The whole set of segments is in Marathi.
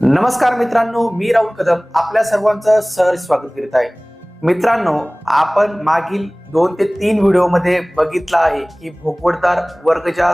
नमस्कार मित्रांनो मी राहुल कदम. आपल्या सर्वांचं सहर्ष स्वागत करीत आहे. मित्रांनो आपण मागील दोन ते तीन व्हिडिओमध्ये बघितलं आहे की भोगवडदार वर्ग ज्या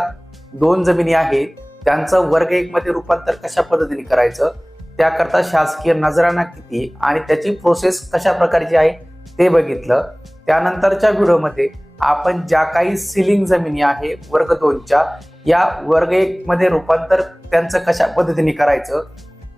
दोन जमिनी आहेत त्यांचं वर्ग एक मध्ये रूपांतर कशा पद्धतीने करायचं त्याकरता शासकीय नजराणा किती आणि त्याची प्रोसेस कशा प्रकारची आहे ते बघितलं. त्यानंतरच्या व्हिडिओमध्ये आपण ज्या काही सिलिंग जमिनी आहे वर्ग दोनच्या या वर्ग एक मध्ये रूपांतर त्यांचं कशा पद्धतीने करायचं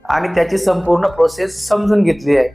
आणि त्याची संपूर्ण प्रोसेस समजून घेतली आहे.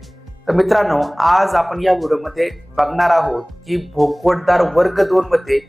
तर मित्रांनो आज आपण या व्हिडिओमध्ये बघणार आहोत की भोगवटदार वर्ग दोन मध्ये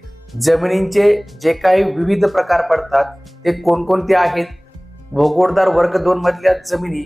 जमिनींचे जे काही विविध प्रकार पडतात ते कोणकोणते आहेत? भोगवटदार वर्ग दोन मधल्या जमिनी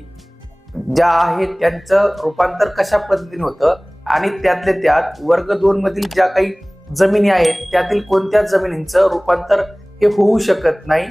ज्या आहेत त्यांचं रूपांतर कशा पद्धतीने होतं? आणि त्यातले त्यात वर्ग दोन मधील ज्या काही जमिनी आहेत त्यातील कोणत्या जमिनींचं रूपांतर हे होऊ शकत नाही?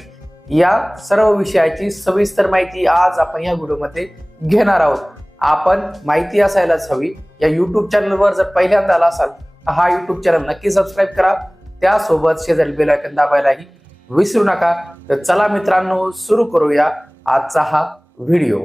या सर्व विषयाची सविस्तर माहिती आज आपण या व्हिडिओमध्ये घेणार आहोत. आपण माहिती असायलाच हवी. या युट्यूब चॅनलवर जर पहिल्यांदा आला असाल तर हा युट्यूब चॅनल नक्की सबस्क्राईब करा. त्यासोबत शेजारी बेल आयकन दाबायलाही विसरू नका. तर चला मित्रांनो सुरू करूया आजचा हा व्हिडिओ.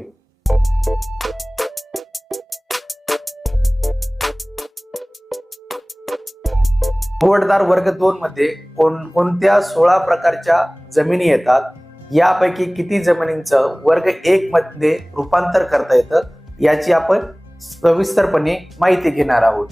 भोवटदार वर्ग दोन मध्ये कोण कोणत्या सोळा प्रकारच्या जमिनी येतात यापैकी किती जमिनींचं वर्ग एक मध्ये रूपांतर करता येतं याची आपण सविस्तरपणे माहिती घेणार आहोत.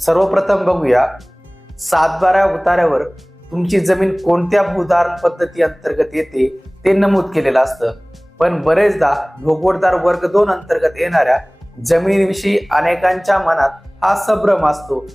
सर्वप्रथम बघूया सातबारा उतार्यावर तुमची जमीन कोणत्या भूधार पद्धती अंतर्गत येते ते नमूद केलेलं असतं. पण बरेचदा भोगवटदार वर्ग दोन अंतर्गत येणाऱ्या जमिनीविषयी अनेकांच्या मनात हा संभ्रम असतो.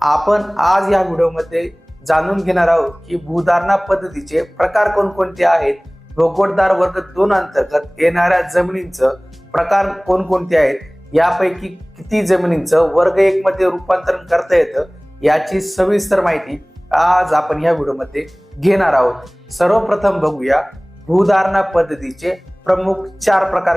आपण आज या व्हिडिओमध्ये जाणून घेणार आहोत की भूधारणा पद्धतीचे प्रकार कोणकोणते आहेत? भोगवटदार वर्ग दोन अंतर्गत येणाऱ्या जमिनींचं प्रकार कोणकोणते आहेत? यापैकी किती जमिनींचं वर्ग एक मध्ये रूपांतरण करता येतं? याची सविस्तर माहिती आज आपण या व्हिडिओमध्ये घेणार आहोत. सर्वप्रथम बघूया भूधारणा पद्धतीचे प्रमुख चार प्रकार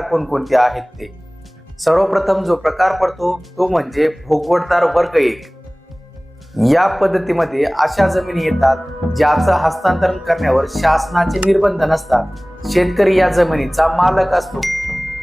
कोणकोणते आहेत ते? सर्वप्रथम जो प्रकार पडतो तो म्हणजे भोगवटदार वर्ग एक. या पद्धतीमध्ये अशा जमिनी येतात ज्याचं हस्तांतरण करण्यावर शासनाचे निर्बंध नसतात. शेतकरी या जमिनीचा मालक असतो.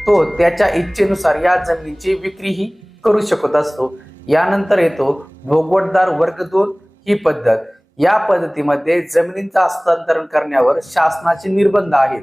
तो त्याच्या इच्छेनुसार या जमिनीची विक्रीही करू शकत असतो. यानंतर येतो भोगवटदार वर्ग दोन ही पद्धत. या पद्धतीमध्ये जमिनीचं हस्तांतरण करण्यावर शासनाचे निर्बंध आहेत.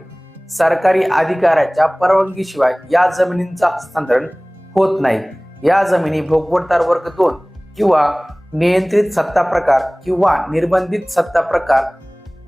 सरकारी अधिकाऱ्याच्या परवानगीशिवाय या जमिनींचं हस्तांतरण होत नाही. या जमिनी भोगवटदार वर्ग दोन किंवा नियंत्रित सत्ता प्रकार किंवा निर्बंधित सत्ता प्रकार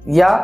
या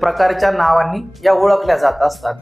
प्रकारच्या नावांनी या ओळखल्या जात असतात.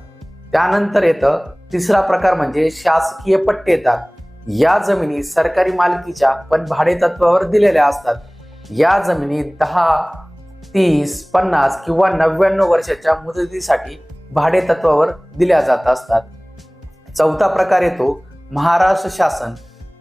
त्यानंतर येतं तिसरा प्रकार म्हणजे शासकीय पट्टे येतात या जमिनी सरकारी मालकीच्या पण भाडे तत्वावर दिलेल्या असतात. या जमिनी दहा तीस पन्नास किंवा नव्याण्णव वर्षाच्या मुदतीसाठी भाडे तत्वावर दिल्या जात असतात. चौथा प्रकार येतो महाराष्ट्र शासन.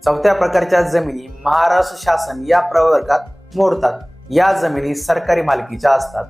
चौथ्या प्रकारच्या जमिनी महाराष्ट्र शासन या प्रवर्गात मोडतात. या जमिनी सरकारी मालकीच्या असतात.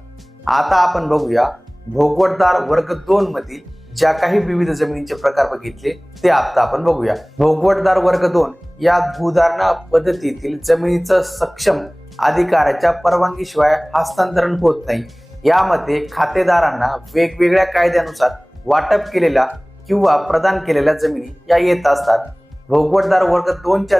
आता आपण बघूया भोगवटदार वर्ग दोन मधील ज्या काही विविध जमिनींचे प्रकार बघितले ते आता आपण बघूया. भोगवटदार वर्ग दोन या भूधारणा पद्धतीतील जमिनीचं सक्षम अधिकाऱ्याच्या परवानगीशिवाय हस्तांतरण होत नाही. यामध्ये खातेदारांना वेगवेगळ्या कायद्यानुसार वाटप केलेल्या किंवा प्रदान केलेल्या जमिनी या येत असतात. भोगवटदार वर्ग दोनच्या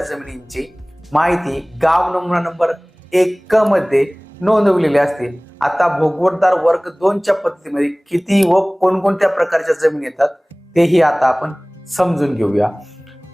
जमिनींची माहिती गाव नमुना नंबर एक क मध्ये नोंदवलेली असते. आता भोगवटदार वर्ग दोनच्या पद्धतीमध्ये किती व कोणकोणत्या प्रकारच्या जमिनी येतात तेही आता आपण समजून घेऊया.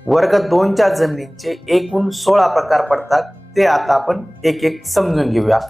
वर्ग दोनच्या जमिनींचे एकूण सोळा प्रकार पडतात ते आता आपण एक एक समजून घेऊया.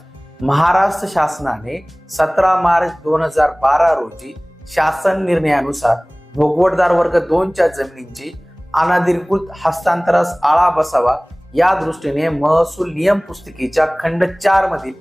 महाराष्ट्र शासनाने सतरा मार्च दोन हजार बारा रोजी शासन निर्णयानुसार भोगवटदार वर्ग दोनच्या जमिनींची अनाधिकृत हस्तांतरास आळा बसावा. या दृष्टीने महसूल नियम पुस्तिकेच्या खंड चार मधील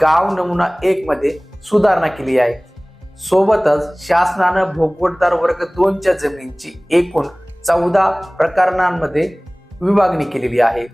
गाव नमुना एक मध्ये सुधारणा केली आहे. सोबतच शासनानं भोगवटदार वर्ग दोनच्या जमिनींची एकूण चौदा प्रकरणांमध्ये विभागणी केलेली आहे.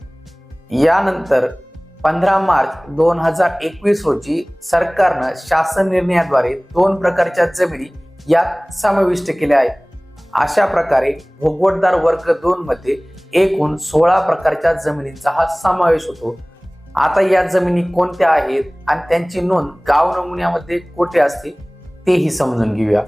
यानंतर पंधरा मार्च दोन हजार एकवीस रोजी सरकारनं शासन निर्णयाद्वारे दोन प्रकारच्या जमिनी यात समाविष्ट केल्या आहेत. अशा प्रकारे भोगवटदार वर्ग दोन मध्ये एकूण सोळा प्रकारच्या जमिनींचा हा समावेश होतो. आता या जमिनी कोणत्या आहेत आणि त्यांची नोंद गाव नमुन्यामध्ये कोठे असते तेही समजून घेऊया.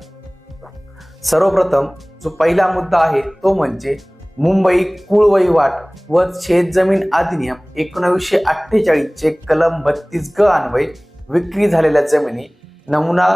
सर्वप्रथम जो पहिला मुद्दा आहे तो म्हणजे मुंबई कुळ वहिवाट व शेतजमीन अधिनियम एकोणावीसशे अठ्ठेचाळीसचे कलम बत्तीस ग अन्वय विक्री झालेल्या जमिनी नमुना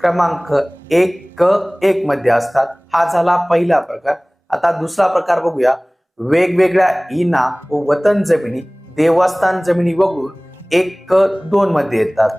क्रमांक एक क एक मध्ये असतात. हा झाला पहिला प्रकार. आता दुसरा प्रकार बघूया. वेगवेगळ्या इनाम व वतन जमिनी देवस्थान जमिनी वगळून एक क दोन मध्ये येतात.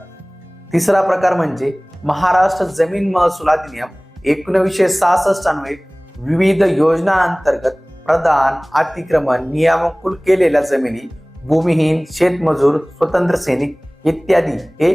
तिसरा प्रकार म्हणजे महाराष्ट्र जमीन महसूल अधिनियम एकोणीसशे सहासष्ट अन्वये विविध योजनांतर्गत प्रदान अतिक्रमण नियामकुल केलेल्या जमिनी भूमिहीन शेतमजूर स्वतंत्र सैनिक इत्यादी हे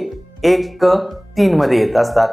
एक क तीन मध्ये येत असतात.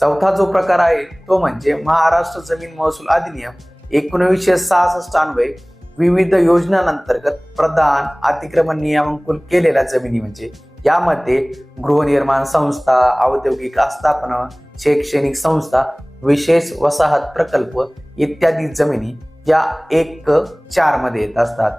चौथा जो प्रकार आहे तो म्हणजे महाराष्ट्र जमीन महसूल अधिनियम एकोणीसशे सहासष्ट अन्वये विविध योजनांतर्गत प्रदान अतिक्रमण नियमांकुल केलेल्या जमिनी म्हणजे यामध्ये गृहनिर्माण संस्था औद्योगिक आस्थापना शैक्षणिक संस्था विशेष वसाहत प्रकल्प इत्यादी जमिनी या एक चारमध्ये येत असतात.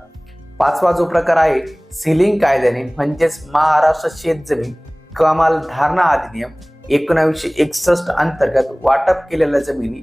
पाचवा जो प्रकार आहे सिलिंग कायद्याने म्हणजेच महाराष्ट्र शेत जमीन कमाल धारणा अधिनियम एकोणावीसशे एकसष्ट अंतर्गत वाटप केलेल्या जमिनी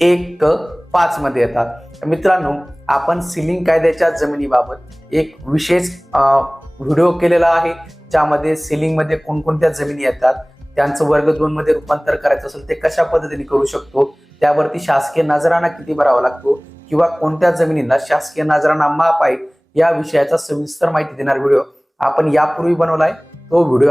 एक पाच मध्ये येतात. मित्रांनो आपण सिलिंग कायद्याच्या जमिनीबाबत एक विशेष व्हिडिओ केलेला आहे ज्यामध्ये सिलिंगमध्ये कोणकोणत्या जमिनी येतात त्यांचं वर्ग दोन मध्ये रूपांतर करायचं असेल ते कशा पद्धतीने करू शकतो त्यावरती शासकीय नजराना किती भरावा लागतो किंवा कोणत्या जमिनींना शासकीय नजराणा माप आहे या विषयाचा सविस्तर माहिती देणार व्हिडिओ आपण यापूर्वी बनवलाय तो व्हिडिओ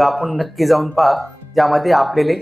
आपण नक्की जाऊन पहा. ज्यामध्ये आपल्याला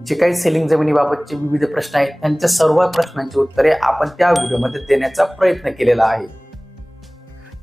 जे काही सेलिंग जमिनीबाबतचे विविध प्रश्न आहेत त्यांच्या सर्व प्रश्नांची उत्तरे आपण त्या व्हिडिओमध्ये देण्याचा प्रयत्न केलेला आहे.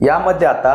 यामध्ये आता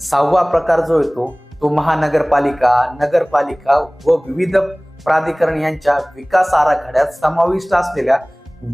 सहावा प्रकार जो येतो तो महानगरपालिका नगरपालिका व विविध प्राधिकरण यांच्या विकास आराखड्यात समाविष्ट असलेल्या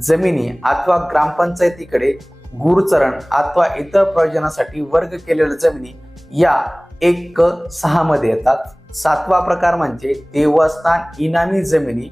जमिनी अथवा ग्रामपंचायतीकडे गुरुचरण अथवा इतर प्रयोजनासाठी वर्ग केलेल्या जमिनी या एक सहा मध्ये येतात. सातवा प्रकार म्हणजे देवस्थान इनामी जमिनी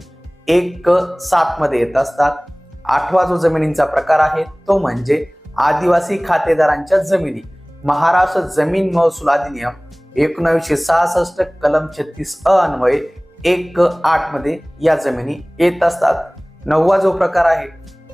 एक सात मध्ये येत असतात. आठवा जो जमिनींचा प्रकार आहे तो म्हणजे आदिवासी खातेदारांच्या जमिनी. महाराष्ट्र जमीन महसूल अधिनियम एकोणीसशे सहासष्ट कलम छत्तीस अन्वये एक आठमध्ये या जमिनी येत असतात. नववा जो प्रकार आहे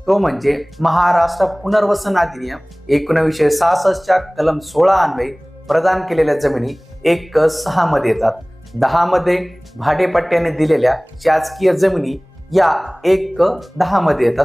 तो म्हणजे महाराष्ट्र पुनर्वसन अधिनियम एकोणीसशे सहासष्टच्या कलम सोळा अन्वये प्रदान केलेल्या जमिनी एक सहा मध्ये येतात. दहामध्ये भाडेपट्ट्याने दिलेल्या शासकीय जमिनी या एक दहा मध्ये येत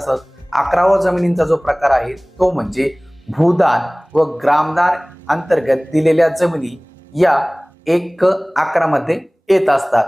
अकरावा जमिनींचा जो प्रकार आहे तो म्हणजे भूदान व ग्रामदान अंतर्गत दिलेल्या जमिनी या एक अकरामध्ये येत असतात.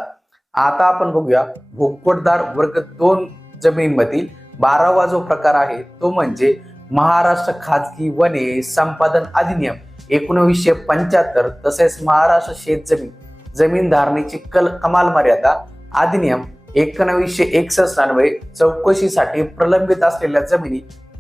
आता आपण बघूया भोगवटदार वर्ग दोन जमिनींमधील बारावा जो प्रकार आहे तो म्हणजे महाराष्ट्र खाजगी वने संपादन अधिनियम एकोणवीसशे पंच्याहत्तर तसेच महाराष्ट्र शेत जमीन जमीन धारणेची कल कमाल मर्यादा अधिनियम एकोणवीसशे एकसष्ट अन्वये चौकशीसाठी प्रलंबित असलेल्या जमिनी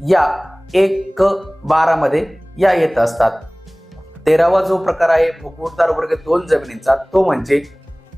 या एक बारा मध्ये या येत असतात. तेरावा जो प्रकार आहे भूगोलदार वर्ग दोन जमिनींचा तो म्हणजे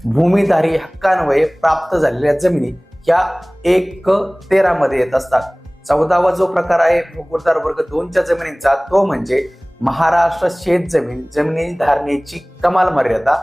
भूमिधारी हक्कान्वये प्राप्त झालेल्या जमिनी या एक तेरा मध्ये येत असतात. चौदावा जो प्रकार आहे भूगोलदार वर्ग दोनच्या जमिनींचा तो म्हणजे महाराष्ट्र शेत जमीन जमिनी धारणेची कमाल मर्यादा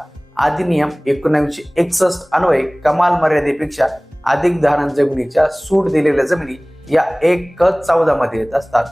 अधिनियम एकोणीसशे एकसष्ट अन्वये कमाल मर्यादेपेक्षा अधिक धारण जमिनीच्या सूट दिलेल्या जमिनी या एक चौदा मध्ये येत असतात.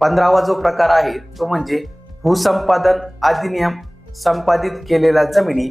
पंधरावा जो प्रकार आहे तो म्हणजे भूसंपादन अधिनियम संपादित केलेल्या जमिनी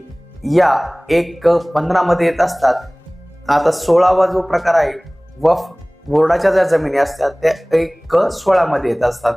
या एक पंधरा मध्ये येत असतात. आता सोळावा जो प्रकार आहे वफ बोर्डाच्या ज्या जमिनी असतात त्या एक सोळा मध्ये येत असतात.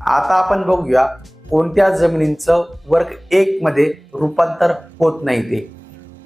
आता आपण बघूया कोणत्या जमिनींचं वर्ग एक मध्ये रूपांतर होत नाही ते?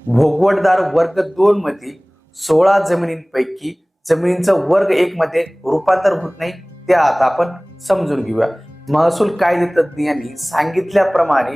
भोगवटदार वर्ग दोन मधील सोळा जमिनींपैकी जमिनींचं वर्ग एक मध्ये रूपांतर होत नाही ते आता आपण समजून घेऊया. महसूल कायदे तज्ज्ञांनी सांगितल्याप्रमाणे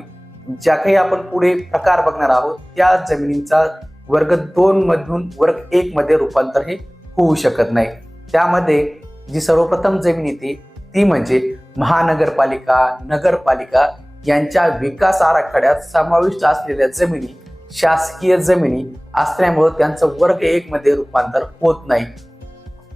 ज्या काही आपण पुढे प्रकार बघणार आहोत त्या जमिनींचा वर्ग दोन मधून वर्ग एक मध्ये रूपांतर हे होऊ शकत नाही. त्यामध्ये जी सर्वप्रथम जमीन येते ती म्हणजे महानगरपालिका नगरपालिका यांच्या विकास आराखड्यात समाविष्ट असलेल्या जमिनी शासकीय जमिनी असल्यामुळे त्यांचं वर्ग एक मध्ये रूपांतर होत नाही.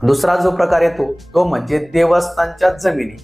दुसरा जो प्रकार येतो तो म्हणजे देवस्थानच्या जमिनी.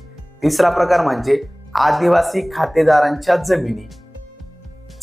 तिसरा प्रकार म्हणजे आदिवासी खातेदारांच्या जमिनी.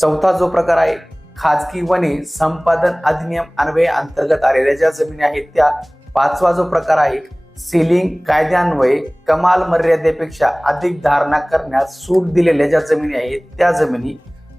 चौथा जो प्रकार आहे खाजगी वने संपादन अधिनियम अन्वये अंतर्गत आलेल्या ज्या जमिनी आहेत त्या. पाचवा जो प्रकार आहे सिलिंग कायद्यान्वये कमाल मर्यादेपेक्षा अधिक धारणा करण्यास सूट दिलेल्या ज्या जमिनी आहेत त्या जमिनी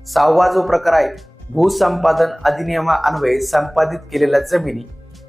सहावा जो प्रकार आहे भूसंपादन अधिनियमान्वये संपादित केलेल्या जमिनी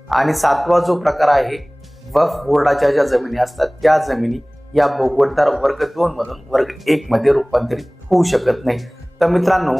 आणि सातवा जो प्रकार आहे वफ बोर्डाच्या ज्या जमिनी असतात त्या जमिनी या भोगवटदार वर्ग दोन मधून वर्ग एक मध्ये रूपांतरित होऊ शकत नाही. तर मित्रांनो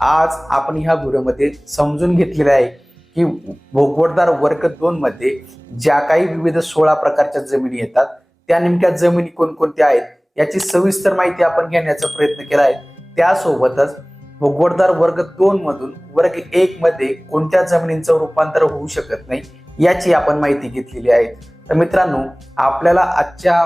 आज आपण ह्या व्हिडिओमध्ये समजून घेतलेले आहे की भोगवटदार वर्ग दोन मध्ये ज्या काही विविध सोळा प्रकारच्या जमिनी येतात त्या नेमक्या जमिनी कोणकोणत्या आहेत याची सविस्तर माहिती आपण घेण्याचा प्रयत्न केला आहे. त्यासोबतच भोगवटदार वर्ग दोन मधून वर्ग एक मध्ये कोणत्या जमिनींचं रूपांतर होऊ शकत नाही याची आपण माहिती घेतलेली आहे. तर मित्रांनो आपल्याला आजच्या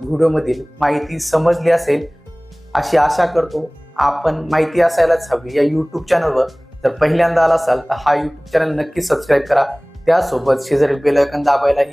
व्हिडिओमधील माहिती समजली असेल अशी आशा करतो. आपण माहिती असायलाच हवी या युट्यूब चॅनलवर जर पहिल्यांदा आला असाल तर हा यूट्यूब चॅनल नक्की सबस्क्राईब करा. त्यासोबत शेजारी बेलायकन दाबायलाही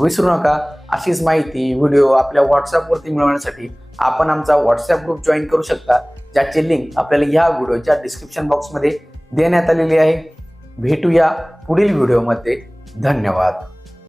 विसरू नका. अशीच माहिती व्हिडिओ आपल्या व्हॉट्सअपवरती मिळवण्यासाठी आपण आमचा व्हॉट्सअप ग्रुप जॉईन करू शकता. ज्याची लिंक आपल्याला ह्या व्हिडिओच्या डिस्क्रिप्शन बॉक्समध्ये देण्यात आलेली आहे. भेटूया पुढील व्हिडिओमध्ये धन्यवाद.